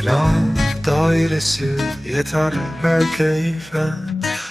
Helal dairesi yeter her keyfe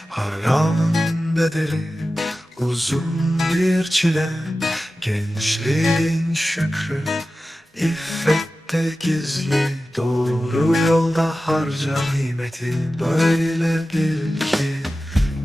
Haramın bedeli uzun bir çile. Gençliğin şükrü iffette gizli. Doğru yolda harca nimeti Böyle bil ki.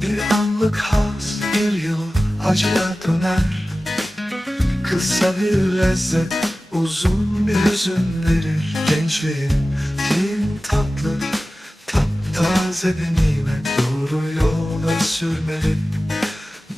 Bir anlık haz bir yıl acıya döner. Kısa bir lezzet uzun bir hüzün verir Gençliğin din tatlı taptaze bir nimet. Doğru yola sürmeli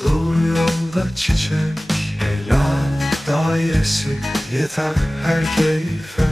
Doğru yolda çiçek. Helal dairesi yeter her keyfe.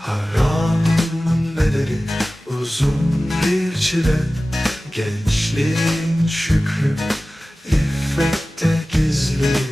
Haramın bedeli uzun bir çile. Gençliğin şükrü iffette gizli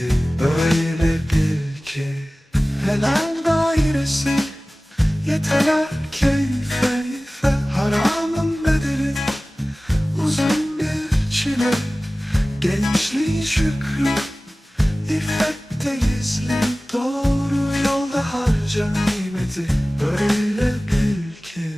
nimeti Böyle bil ki. Helal dairesi yeter keyfe ife Haramın bedeli uzun bir çile. Gençliğin şükrü iffette gizli. Doğru yolda harca nimeti Böyle bil ki.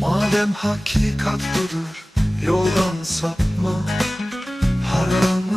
Madem hakikat budur Yoldan sapma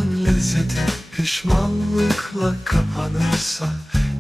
Haramın lezzeti Pişmanlıkla kapanırsa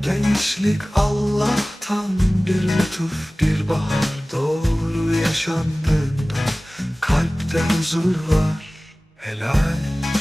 Gençlik Allah'tan bir lütuf Bir bahar doğru yaşandığında Kalpte huzur var. Helal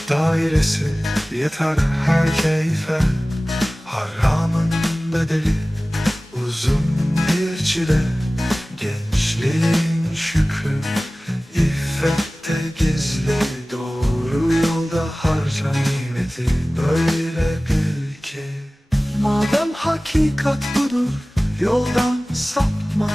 dairesi yeter her keyfe Haramın bedeli uzun bir çile Gençliğin şükrü nimeti Böyle bil ki Madem hakikat budur yoldan sapma.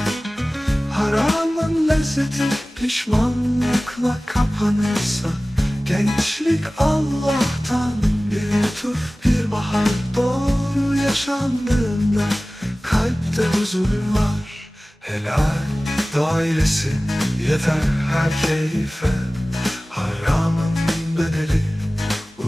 Haramın lezzeti pişmanlıkla kapanırsa Gençlik Allah'tan bir lütuf bir bahar Doğru yaşandığında kalpte huzur var. Helal dairesi yeter her keyfe. Haramın bedeli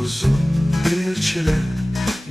uzun bir çile.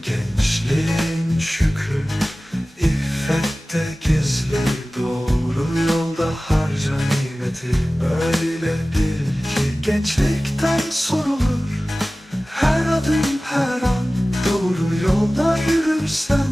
Gençliğin şükrü iffette gizli. Doğru yolda harca nimeti Böyle bil ki gençlikten sorulur. Her adım her an doğru yolda yürürsen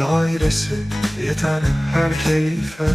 dairesi yeter her keyfe.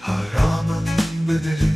Haramın bedeli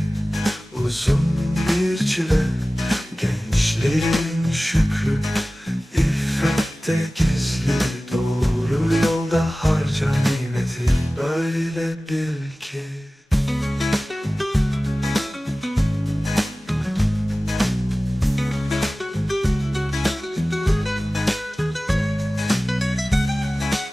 uzun bir çile. Gençliğin şükrü iffette gizli. Doğru yolda harca nimeti Böyle